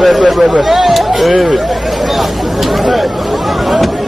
Bẹ́ẹ̀ bẹ́ẹ̀ bẹ́ẹ̀ bẹ́ẹ̀.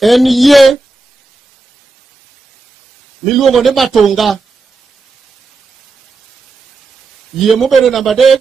en yie miluongo ni matunga yie mobedo namba adek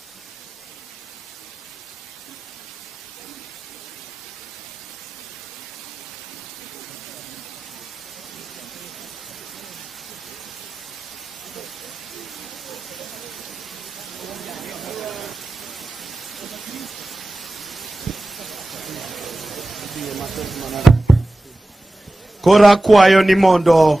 Koro akwayo ni mondo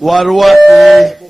warwaki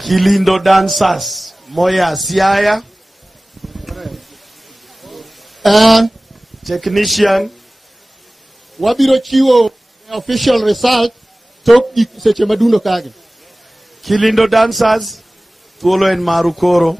Kilindo Dancers moya Siaya. Eh, technician wabiro chiwo eh, official result tok gik seche madundo kagi. kilindo dancers thuolo en maru koro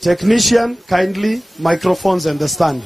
technician kindly microphones and the stand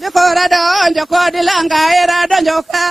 Dikora donjo kod langa era donjo ka.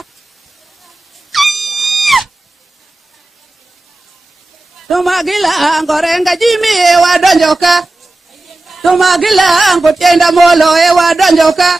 Tuma gilango renga jimi ewa donjo ka. Tuma gilango tienda molo ewa donjo ka.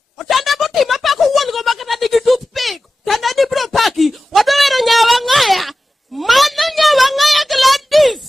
Otanda moti ma pako wuon go ma kata nigi toothpick. Otanda ni bro paki. Wadwa wero nyawa ng'aya. Mano nyawa ng'aya Gladys.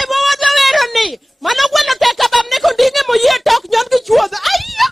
Ema wadwa wero ni. Mano gweno tek abam ne kondine moyie tok nyon gi chuodho. Ayya!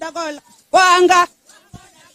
Dagola. Wanga.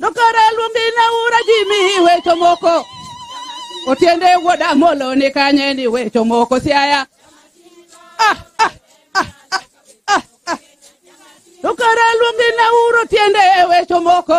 Dokara luongi na ura jimi wecho moko. Otiende wuoda molo ni kanye ni wecho moko siaya. Ah, ah, ah, ah, ah, ah. Dokara luongi na uro tiende wecho moko.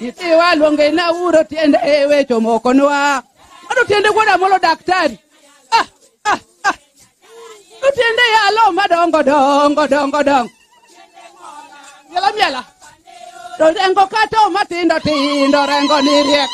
Nitiwa luongi na uro tiende wecho moko nwa. Ado tiende wuoda molo daktari. Ah! Otiende yalo madongo dongo dongo dongo. Miela miela. To rengo kato matindo tindo rengo ni riek.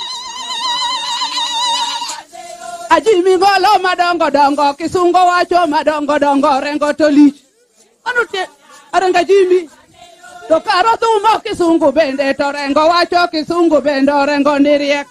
Ajimi ngolo madongo dongo kisungo wacho madongo dongo rengo to lich. Ano tie arenga jimi. To karo thumo kisungu bende to rengo wacho kisungu bende orengo ni riek.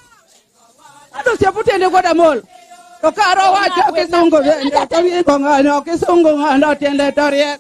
Hata usiapute ende kwa damol. Tokaro wacha kisungu ende torie kongano kisungu ngando tiende torie.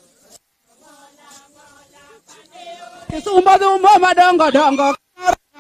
Kisumba dhumba madongo dongo.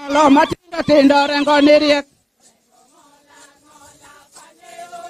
Lo matindo tindo rengo nirie.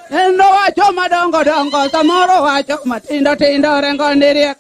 Endo wacho madongo dongo samoro wacho matindo tindo rengo nirie.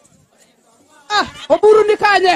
Ah, oburu ni kanye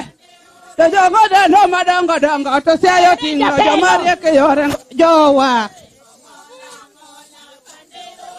to jogo deno madongo dongo to siayo ting'o joma riek e yore jowa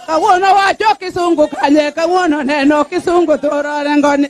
kawuono wacho kisungu kanye kawuono neno kisungu thoro rengoni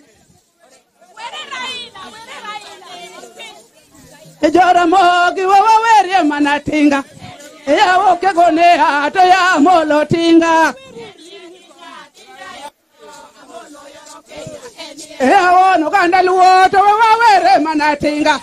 ijoromogi wawawerie mana tinga eyawokegone ato yamolo tinga eawono oganda luo to we wawere mana tinga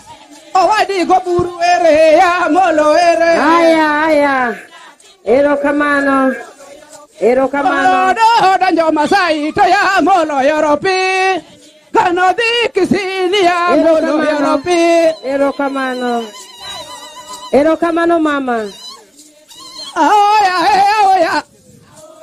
owadigo buru ere ya molo ere Haya, haya. Erokamano. Erokamano. odo donjo masai to ya molo yoropi kano dhi kisini ya molo yoropi Erokamano. Erokamano mama. aoya e aoya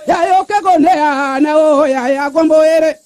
yayo kegolea na o ya ya kwambo ere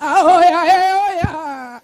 aho ya ya o ya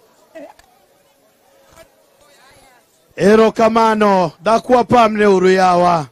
Erokamano, dakwa pamne uru yawa.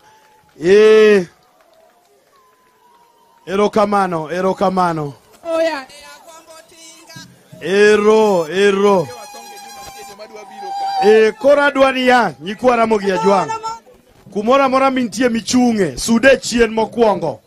Eh. Erokamano, erokamano. o ya ya kwambo tinga Ero, ero. E kora dwani ya nyikwa Ramogi Ajwang'. Kumoro amora mintie michung'e, sude chien mokwongo.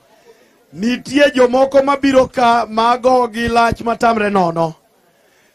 Nitie jomoko mabiro ka mago gi lach matamre nono.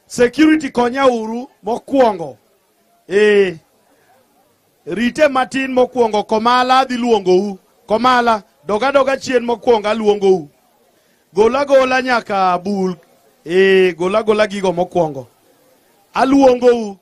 Security konya uru mokwongo. Ee. Rite matin mokwongo komala adhi luongou. Komala doga doga chien mokwongo aluongou. Gola gola nyaka bul. Ee, gola gola gigo mokwongo. Aluongou.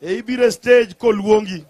E ibire stage koluongi.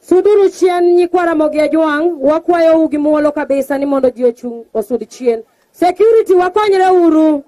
Suduru chien nyikwa Ramogi Ajwang', wakwayou gi muolo kabisa ni mondo ji ochung' osud chien. Security wakonyre uru.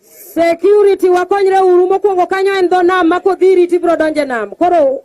Security wakonyre uru mokwongo kanyo en dho nam ma kodhiri tibiro donje nam. Koro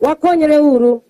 wakonyre uru.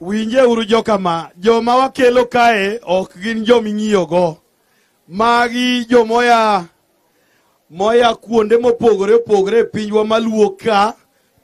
Winjeuru joka ma, joma wakelo kae ok gin joma ing'iyogo. Magi joma oya moya kuonde mopogore opogore e pinywa maluo ka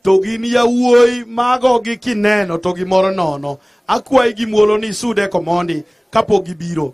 to gin yawuoyi magogi kineno to gimoro nono akwayi gi muolo ni isud eko mondi kapok gibiro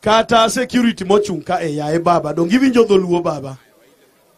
kata security mochung' ka e yaye baba donge iwinjo dholuo baba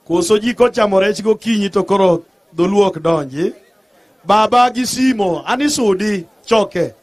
koso ji kochamo rech gokinyi to koro dholuo ok donji baba gi simo an isudi choke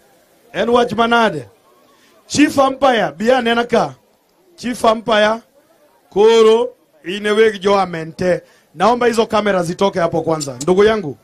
en wach manade chief umpire bi anena ka chief umpire koro ine weg jo amente naomba hizo kamera zitoke hapo kwanza ndugu yangu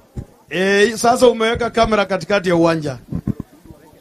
e, sasa umeweka kamera katikati ya uwanja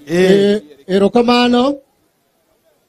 e, E, erokamano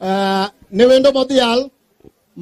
Uh, ne wendo modhial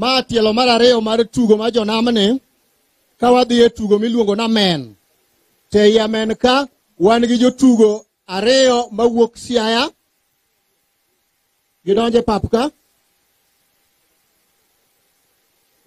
ma tielo mar ariyo mar tugo mar jonamni ka wadhi e tugo miluongo na men to ei amen ka wan gi jotugo ariyo mawuok siaya gidonje pap ka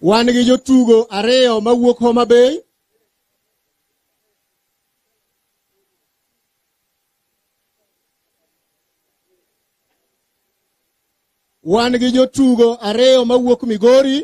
wan gi jotugo ariyo mawuok homa bay wan gi jotugo ariyo mawuok migori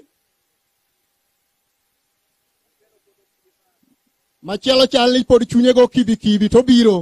machielo chal ni pod chunye go kibikibi to biro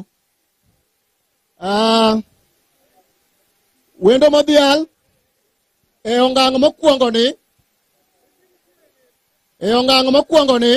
Ah, wendo modhial e ongang' mokwongoni e ongang' mokwongoni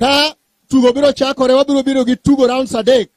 ka tugo biro chakore wabiro biro gi tugo rounds adek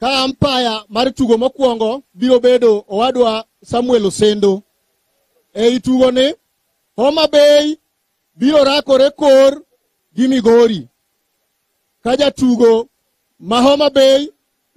ka ampaya mar tugo mokwongo biro bedo owadwa samuel osendo ei tugoni homa bay biro rakore kor gi migori ka jatugo ma homa bay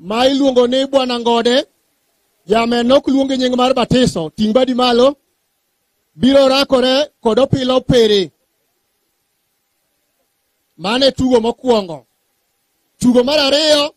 ma iluongo ni bwana ngode jamen ok luonge nying mar batiso ting' badi malo biro rakore kod opila opere mano e tugo mokwongo tugo mar ariyo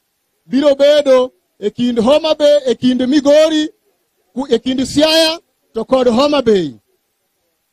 biro bedo e kind homa bay e kind migori ku- e kind siaya to kod homa bay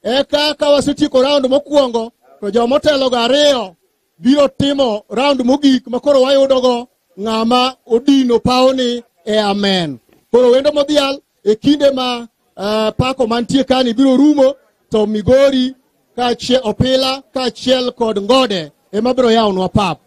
eka ka wasetieko raund mokwongo to jomotelo go ariyo biro timo round mogik ma koro wayudogo ng'ama odino pawoni e amen koro wendo modhial e kinde ma uh, pako mantie kani biro rumo to migori kaachiel opila kaachiel kod ngode ema biro yawnwa pap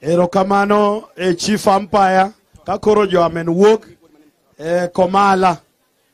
erokamano e chief ampaya ka koro jo amen wuok e komala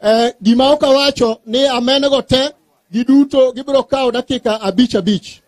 Eh, gima ok awacho ni amenego te giduto gibiro kawo dakika abich abich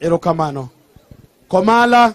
erokamano komala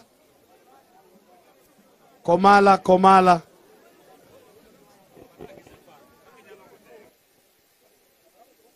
komala komala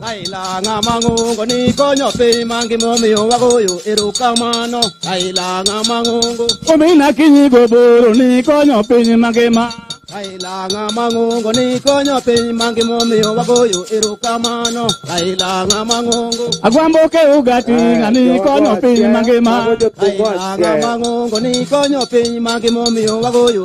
Kailanga mangungo ni konyo piny mangima omiyo wagoyo erokamano. Kailanga mangungo. Omina kinyi goboro ni konyo piny mangima. Kailanga mangungo ni konyo piny mangima omiyo wagoyo erokamano. Kailanga mangungo. Agwambo ke ugati ngani konyo piny mangima. Kailanga mangungo ni konyo piny mangima omiyo wagoyo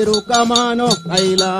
erokamano. Kailanga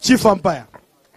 Chief Umpire.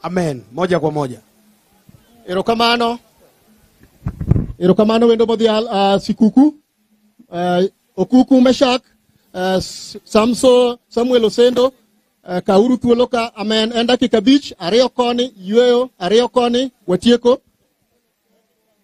Amen. Moja kwa moja. Erokamano. Erokamano wendo modhial uh, Sikuku. Uh, Okuku Meshak. Uh, S- Samso Samuel Osendo. Uh, kauru thuolo ka amen en dakika abich ariyo koni yueyo ariyo koni watieko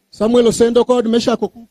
Samuel Osendo kod Meshak Okuku.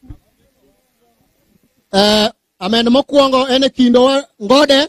Uh, amen mokwongo en e kindwa ngode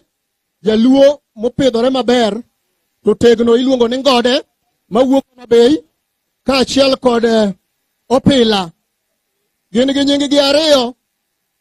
jaluo mopidhore maber to tegno iluongo ni ngode mawuok mabei kaachiel kod eh, opila gin gi nying gi ariyo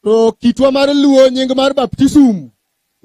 to kitwa mar luo nying mar baptisum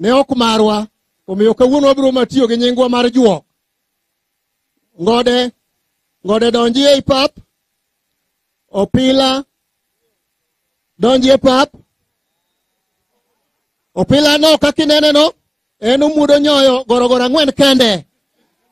ne ok marwa omiyo kawuono wabiro matiyo gi nyingwa mar juok ngode ngode donji ei pap opila donjie pap opila no kaka inene no en omudo nyoyo gorogoro ang'wen kende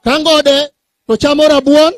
ka ngode to chamo rabuon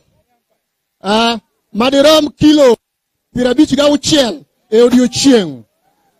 ah, madirom kilo piero abich gauchiel e odiechieng'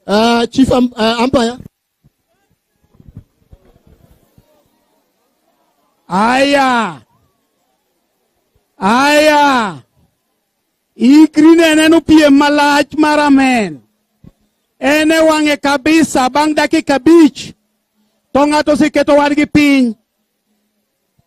ah, chief am, ah, ampaya Aya. Aya. Ikri ne neno piem malach mar amen. En e wang'e kabisa bang' dakika abich to ng'ato oseketo wadgi piny.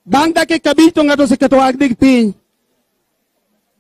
Bang' dakika abich to ng'ato oseketo wadgi piny.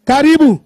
Karibu.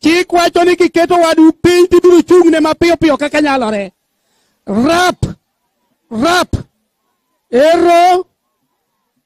Chik wacho ni kiketo wadu piny to ibiro chung'ne mapiyo piyo kaka nyalore. Rap. Rap. Ero.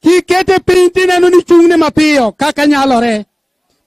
Kikete piny to ineno ni chung'ne mapiyo kaka nyalore.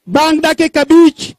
Bang' dakika abich.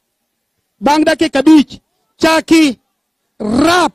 Bang' dakika abich. Chaki. Rap.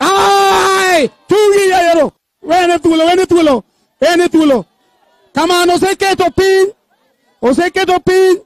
Ai! Chungi ya ero. Wene thuolo, wene thuolo, wene thuolo. Kamano oseketo piny, oseketo piny,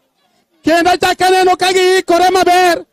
kendo achako aneno ka giikore maber,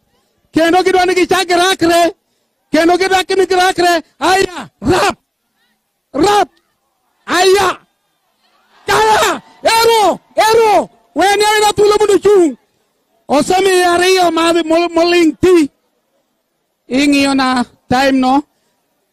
kendo gidwa ni gichak girakre, kendo gidwa ni girakre, aya, rap, rap, aya, kaya, ero, ero, wene wena thuolo mondo ochung'. Osemiye ariyo ma- mo- moling' thi. ing'iyona time no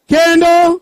kendo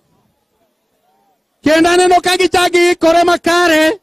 kendo aneno ka gichak giikore makare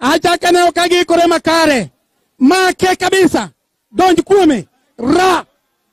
achak aneno ka giikore makare make kabisa donj kuome ra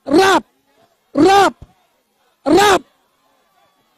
rap rap rap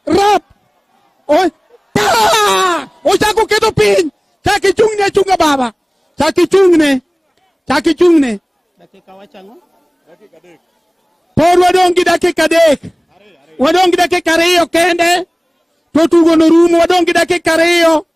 rap Oy, ta! ochako keto piny chak ichung'ne achunga baba chak ichung'ne chak ichung'ne Dakika wacho ang'o? Pod wadong' gi dakika adek. Wadong' gi dakika ariyo kende. To tugo norumo wadong' gi dakika ariyo.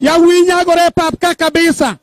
Yawuyi nyagore e pap ka kabisa.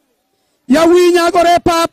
Yawuyi nyagore e pap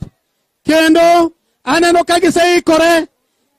kendo aneno ka giseikore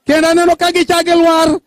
kendo aneno ka gichagi lwar.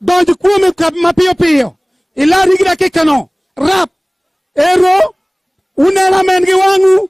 Donj kuome ka- mapiyo piyo. Ilari gi dakikano. Rap. Ero, uneno amen gi wang'u?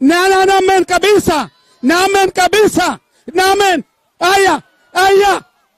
Ne aneno amen kabisa, ne amen kabisa, ne amen. Aya, aya,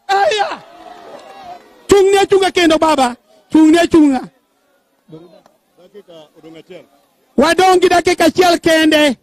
aya. Chung'ne achung'a kendo baba, chung'ne achung'a. Wadong' gi dakika achiel kende.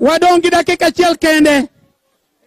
Wadong' gi dakika achiel kende.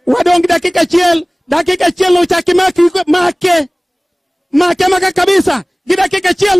Wadong' gi dakika achiel, dakika achiel ochaki make, make, make maka kabisa gi dakika achiel no.